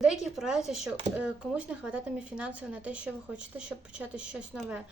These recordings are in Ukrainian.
Деяких проявиться, що е, комусь не хвататиме фінансово на те, що ви хочете, щоб почати щось нове.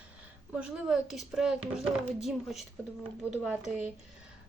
Можливо, якийсь проєкт, можливо, ви дім хочете будувати,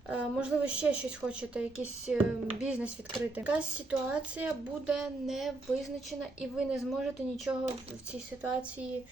е, можливо, ще щось хочете, якийсь е, бізнес відкрити. Якась ситуація буде не визначена, і ви не зможете нічого в цій ситуації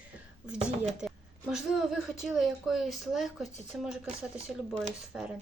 вдіяти. Можливо, ви хотіли якоїсь легкості, це може касатися любої сфери.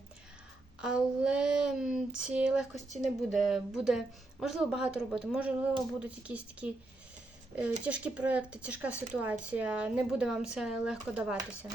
Але цієї легкості не буде. Буде, можливо, багато роботи, можливо, будуть якісь такі е, тяжкі проекти, тяжка ситуація. Не буде вам це легко даватися.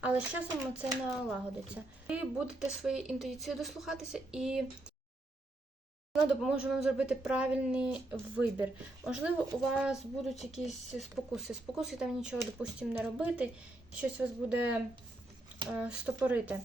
Але з часом це налагодиться. Ви будете своєю інтуїцією дослухатися і вона допоможе вам зробити правильний вибір. Можливо, у вас будуть якісь спокуси. Спокуси там нічого, допустимо, не робити, щось вас буде е, стопорити.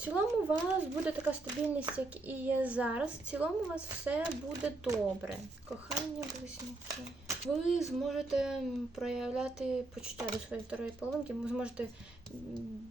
В цілому у вас буде така стабільність, як і є зараз. В цілому у вас все буде добре. Кохання близнюки. Ви зможете проявляти почуття до своєї второї половинки, ви зможете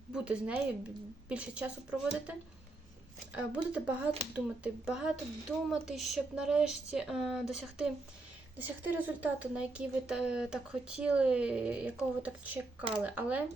бути з нею, більше часу проводити. Е, Будете багато думати, багато думати, щоб нарешті е, досягти, досягти результату, на який ви так хотіли, якого ви так чекали. Але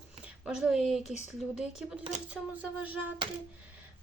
Можливо, є якісь люди, які будуть вам цьому заважати.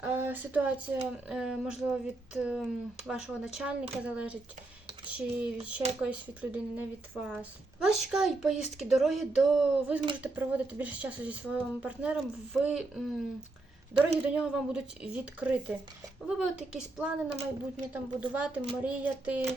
Е, Ситуація, е, можливо, від е, вашого начальника залежить, чи від ще якоїсь від людини, не від вас. Вас чекають поїздки дороги до. Ви зможете проводити більше часу зі своїм партнером. Ви дороги до нього вам будуть відкриті. Ви будете якісь плани на майбутнє там будувати, мріяти,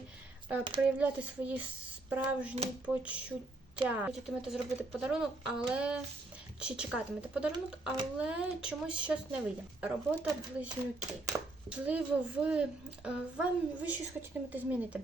проявляти свої справжні почуття. Хотітимете зробити подарунок, але чи чекатимете подарунок, але чомусь щось не вийде. Робота близнюки. Можливо, ви, е, вам ви щось хотітимете змінити.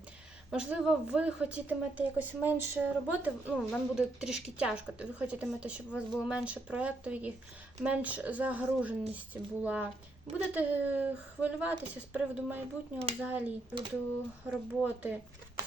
Можливо, ви хотітимете якось менше роботи, ну, вам буде трішки тяжко. то Ви хотітимете, щоб у вас було менше проєктів, яких менш загруженість була. Будете е, хвилюватися з приводу майбутнього взагалі, з приводу роботи,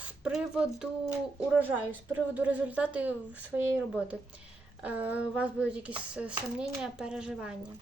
з приводу урожаю, з приводу результатів своєї роботи е, у вас будуть якісь е, сумніння, переживання.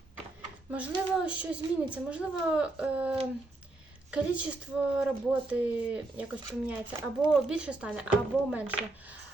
Можливо, щось зміниться, можливо, кількість роботи якось поміняється, або більше стане, або менше,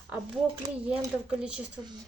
або клієнтів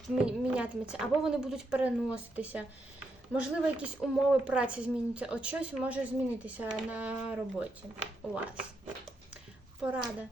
мі- мінятиметься, або вони будуть переноситися. Можливо, якісь умови праці зміняться. От щось може змінитися на роботі у вас. Порада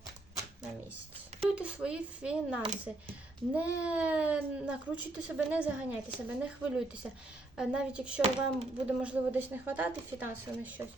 на місяць. Готуйте свої фінанси. Не накручуйте себе, не заганяйте себе, не хвилюйтеся. Е, Навіть якщо вам буде можливо десь не хватати фінансово на щось,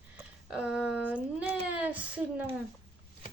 не сильно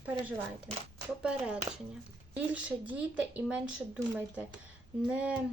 переживайте. Попередження. Більше дійте і менше думайте. Не,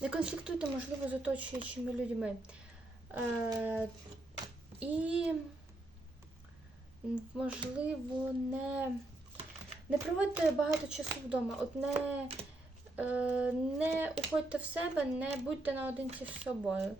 не конфліктуйте, можливо, з оточуючими людьми. Е, і, можливо, не. Не проводьте багато часу вдома. От не, е, не уходьте в себе, не будьте наодинці з собою.